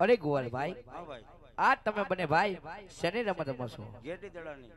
અરે ગોવાલભાઈ ભાઈ આ તમે બંને ભાઈ શેની રમત રમો છો? ગેટી દડાની.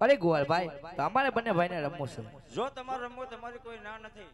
અરે ગોવાલભાઈ તમારે બંને ભાઈને રમવું છે. જો તમારે રમવું તમારી કોઈ ના નથી.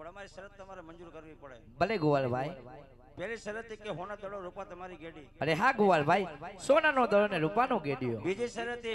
પણ અમારી શરત તમારે મંજૂર કરવી પડે. ભલે ગોવાલભાઈ. પહેલી શરત એ કે હોના દડો રૂપા તમારી ગેડી. અરે હા ગોવાલભાઈ સોનાનો દડો ને રૂપાનો ગેડિયો બીજી શરત એ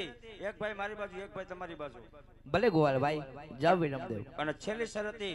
એક ભાઈ મારી બાજુ એક ભાઈ તમારી બાજુ. ભલે ગોવાલભાઈ જાવ વિરમદેવ. અને છેલ્લી શરત એ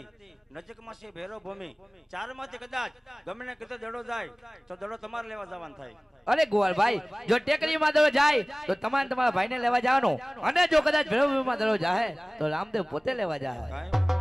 નજીકમાં છે ભેરો ભૂમિ ચારમાંથી કદાચ ગમે ને કદાચ દડો જાય તો દડો તમારે લેવા જવાનું થાય. અરે ગોવાલભાઈ જો ટેકરીમાં દડો જાય તો તમારે તમારા ભાઈને લેવા જવાનો. અને જો કદાચ ભેરવમાં દડો જાય તો રામદેવ પોતે લેવા જાય.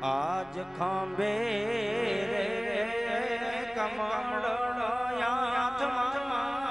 આજ ખંભે રે કમળો હાથમાં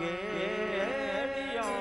ગેડિયો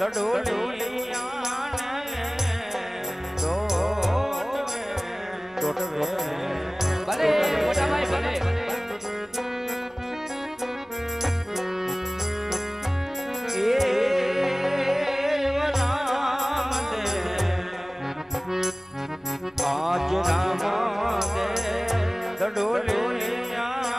ದೊಡ್ಡ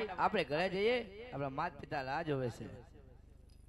ભાઈ આપણે ઘરે જઈએ આપણા માતા પિતા રાહ જોવે છે.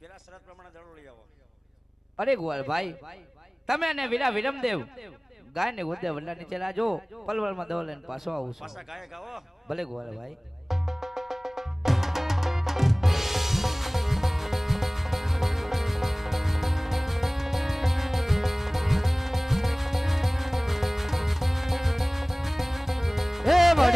પેલા શરત પ્રમાણે દડો લઈ આવો. અરે ગોવાલભાઈ તમે અને વીરા વિરમદેવ ગાય ને ગોદે વલ્લા નીચે લાજો પલવલમાં દવા લઈને પાછો આવું છું. ભલે ગોવાલભાઈ હે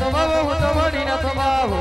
તો હું તો વડીના ના બાબો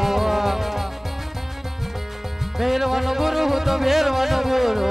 ભેરવાનો ગુરુ હું તો ભેરવાનો ગુરુ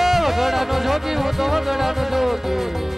એ વગડાનો જોગી હું તો વગડાનો જોગી.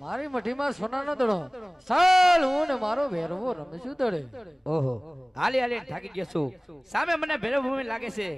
મારી મઠીમાં સોનાનો દડો. સાલ હું ને મારો ભેરવો રમશું દડે. ઓહો, હાલી હાલી, થાકી ગયો છું. સામે મને ભેરવ ભૂમિ લાગે છે.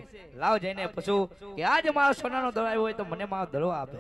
લાવ જઈને પૂછું કે આજ મારો સોનાનો દડો આવ્યો હોય તો મને મારો દડો આપે.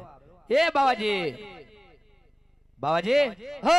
એ બાવાજી. બાવાજી હો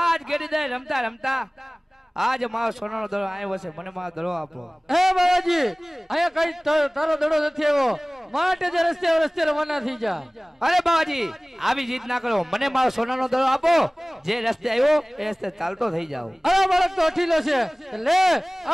આજ ગેડી દે રમતા રમતા આજ મારો સોનાનો દડો આવ્યો છે મને મારો દડો આપો. હે બાવાજી અહીંયા કઈ તારો દડો નથી આવ્યો. માટે જે રસ્તે રસ્તે રવાના થઈ જા. અરે બાવાજી આવી જીત ના કરો. મને મારો સોનાનો દડો આપો. જે રસ્તે આવ્યો એ રસ્તે ચાલતો થઈ જાવ અરે બાળક તો અઠીલો છે. લે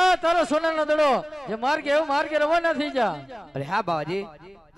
આ તારો સોનાનો દડો. જે માર્ગે એવું માર્ગે રવાના થઈ જા. અરે હા બાવાજી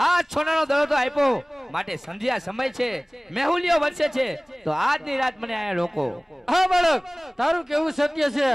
આ સોનાનો દડો તો આપ્યો. માટે સંધ્યા સમય છે. મેહુલિયો વરસે છે. તો આજની રાત મને અહીંયા રોકો. હા બાળક તારું કેવું સત્ય છે?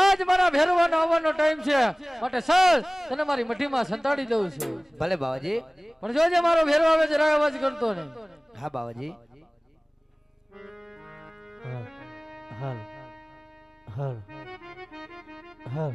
આજ મારા ભેરવાનો આવવાનો ટાઈમ છે. માટે સર તને મારી મઠીમાં સંતાડી દઉં છું. ભલે બાવાજી. પણ જોજે મારો ભેરવો આવે જરા અવાજ કરતો નહીં. હા બાવાજી. હા હા હા હાલ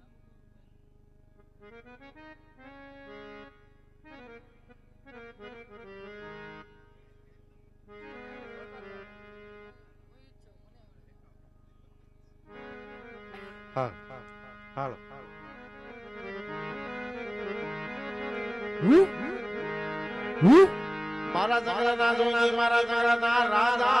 મારા જંગલના જોગી મારા જંગલના રાધા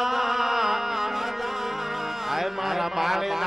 આય મારા બાળીનાથના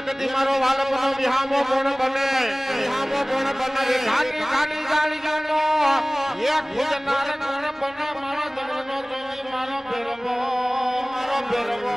એકદી મારો વાલપનો વિહામો ગુણ બને? વિહામો ગુણ બને? ઘાટી ઘાટી જાણી જાણો એક ભુજનાર ગુણ બને? મારો જગતનો જોગી મારો ભેરવો મારો ભેરવો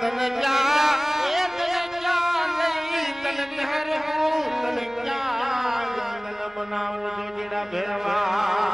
તને ક્યાં? એ તને ક્યાં લઈ તને બિહાર હું તને ક્યાં? તને બનાવું જોગીડા ભેરવા.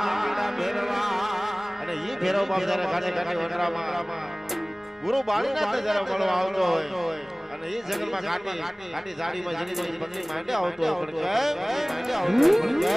જોગીડા ભેરવા. અને ઈ ભેરવ બાપ જ્યારે ઘાટે ઘાટે વડરામાં ગુરુ બાળીનાથ જરા મળવા આવતો હોય. અને એ જંગલમાં ઘાટી ઘાટી ઝાડીમાં જડી જડી પત્ની માંડે આવતો હોય. માંડે આવતો હોય.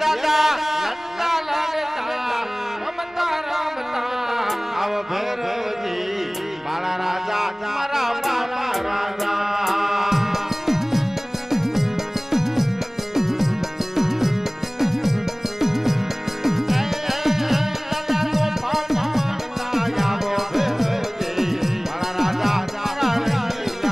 દાદા લંડા લાડતા રમતા રમતા આવ ભૈરવજી.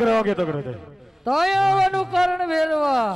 શિકાર વાગે કે તો ગુરુદેવ તોય આવવાનું કારણ ભેરવા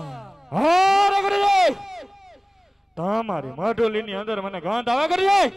હારે ગુરુદેવ તમારી મઢોલીની અંદર મને ગાંઠ આવે ગુરુદેવ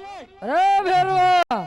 અરે ભેરવા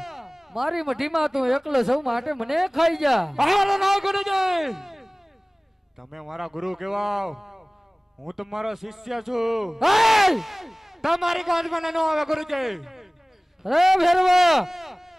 મારી મઠીમાં તું એકલો સૌ માટે મને ખાઈ જા. હારે ના ગુરુદેવ તમે મારા ગુરુ કેવાવ હું તમારો શિષ્ય છું! તમારી ગાંઠ મને ન આવે ગુરુદેવ અરે ભેરવા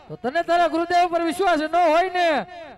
તો તને તારા ગુરુદેવ પર વિશ્વાસ ન હોય ને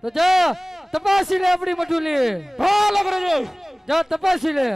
તો જા તપાસી લે આપણી મઠુલી હાલો ગુરુદેવ જા તપાસી લે.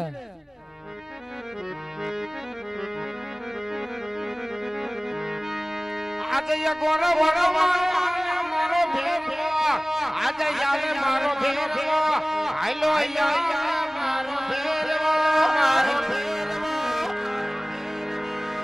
આજે યગોરો વરો મારો ભેગો આજે યાવે મારો ભેગો હાલો યા મારો ભેગો મારો ભેગો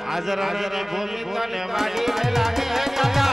હાજર હાજર ભૂમિ તને વાડી લાગે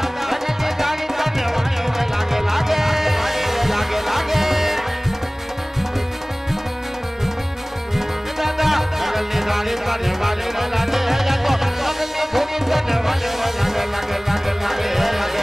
लॻे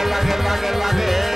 लॻे लॻे लॻे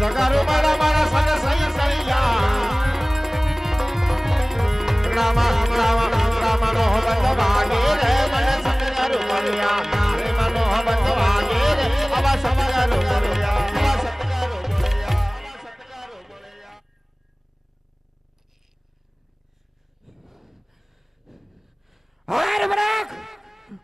જગારો મારા મારા સન સહી સૈયા રામા રામા રામા નો બંધ વાગે રે, મને સગર રૂપિયા રે મનો બંધ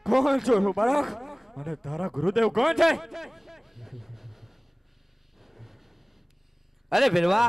કોણ છો બરાક? અને તારા ગુરુદેવ કોણ છે? અરે ભેરવા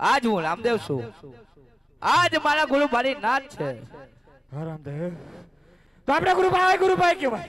આજ હું રામદેવ છું. આજ મારા ગુરુ મારી નાથ છે. હા રામદેવ. તો આપણે ગુરુભાઈ ગુરુભાઈ કહેવાય.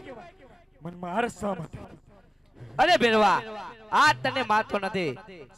મનમાં હર્ષ સહમત અરે ભેરવા આ તને માથો નથી.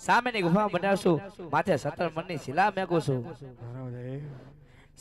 સામેની ગુફા બનાવશું માથે સતર મનની શિલા મેકું છું. રામદેવ.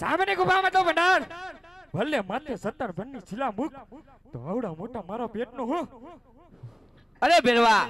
સામેની ગુફામાં તો ભંડાર. ભલે માથે સત્તર મનની શિલા મૂક તો આવડા મોટા મારા પેટનું હું. અરે ભેરવા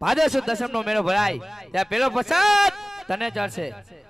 ભાદર સુદ દસમ નો મેળો ભરાય ત્યાં પેલો પ્રસાદ તને ચડશે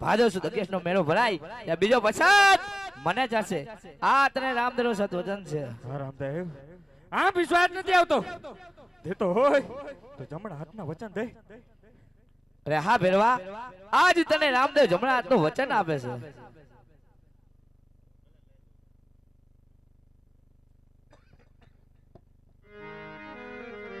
ભાદર સુદ અગિયાર નો મેળો ભરાય ત્યાં બીજો પ્રસાદ મને ચડશે આ તને રામદેવનું સત્વચન છે. રામદેવ. આ વિશ્વાસ નથી આવતો. દેતો હોય તો જમણા હાથના વચન દે. અરે હા ભેરવા. આજ તને રામદેવ જમણા હાથનું વચન આપે છે.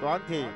તો આથી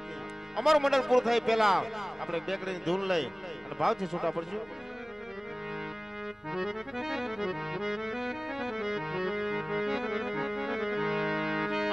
અમારું મંડળ પૂરું થાય પહેલા આપણે બેકડીની ધૂન લઈ અને ભાવથી છૂટા પડશું.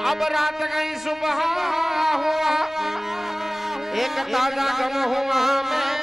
અબ રાત ગઈ સુબહ હુઆ એક તાજા ગમ હુઆ મેં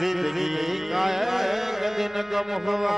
जिंदगी का एक दिन गम हुआ।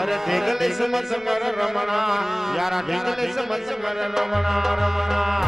અરે ઢેગલે સમર સમર રમણા. યારા ઢેગલે સમર સમર રમણા રમણા.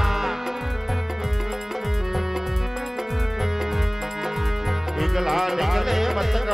ઢેગલા ઢેગલે મત કર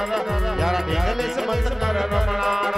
યારા ઢેગલે સમર સમર રમણા.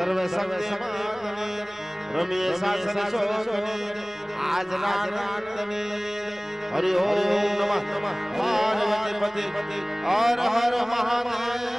સર્વે સંદેવાદને રમીએ સાસન શોકને આજ રાતને હરિ ઓમ નમઃ. નમઃ. પાર્વતી પતિ હર હર મહાદેવ.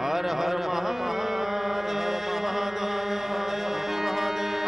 હર હર મહાદેવ.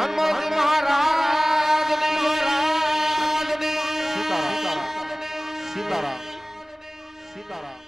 હનુમાનજી મહારાજની મહારાજની સીતારામ સીતારામ. સીતારામ. સીતારામ.